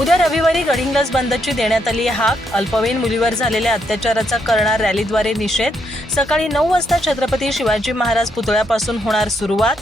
उद्या रविवारी गडिंग्लज बंदची देण्यात आली हाक. अल्पवयीन मुलीवर झालेल्या अत्याचाराचा करणार रॅलीद्वारे निषेध. सकाळी नऊ वाजता छत्रपती शिवाजी महाराज पुतळ्यापासून होणार सुरुवात.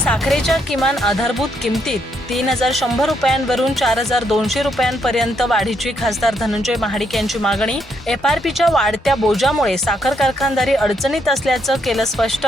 साखरेच्या किमान आधारभूत किमतीत तीन हजार शंभर रुपयांवरून चार हजार दोनशे रुपयांपर्यंत वाढीची खासदार धनंजय महाडिक यांची मागणी. एफआरपीच्या वाढत्या बोजामुळे साखर कारखानदारी अडचणीत असल्याचं केलं स्पष्ट.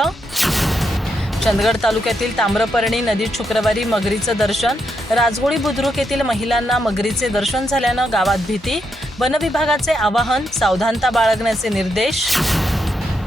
चंदगड तालुक्यातील ताम्रपर्णी नदीत शुक्रवारी मगरीचं दर्शन राजगोळी बुद्रुक येथील महिलांना मगरीचे दर्शन झाल्यानं गावात भीती वनविभागाचे आवाहन सावधानता बाळगण्याचे निर्देश.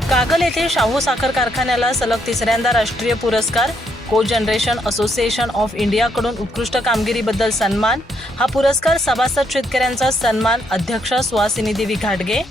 कागल येथे शाहू साखर कारखान्याला सलग तिसऱ्यांदा राष्ट्रीय पुरस्कार को जनरेशन असोसिएशन ऑफ इंडियाकडून उत्कृष्ट कामगिरीबद्दल सन्मान हा पुरस्कार सभासद शेतकऱ्यांचा सन्मान अध्यक्ष सुहासिनी देवी घाटगे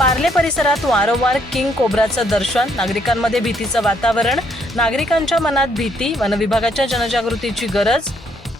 पार्ले परिसरात वारंवार किंग कोब्राचं दर्शन नागरिकांमध्ये भीतीचं वातावरण नागरिकांच्या मनात भीती वनविभागाच्या जनजागृतीची गरज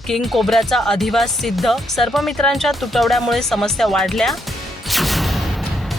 किंग कोब्राचा अधिवास सिद्ध सर्पमित्रांच्या तुटवड्यामुळे समस्या वाढल्या.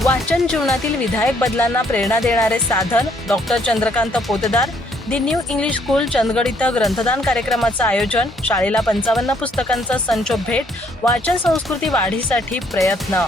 वाचन जीवनातील विधायक बदलांना प्रेरणा देणारे साधन doctor Chandrakant Potdar the new English school Chandgad इथं ग्रंथदान कार्यक्रमाचं आयोजन शाळेला पंचावन्न पुस्तकांचा संच भेट वाचन संस्कृती वाढीसाठी प्रयत्न.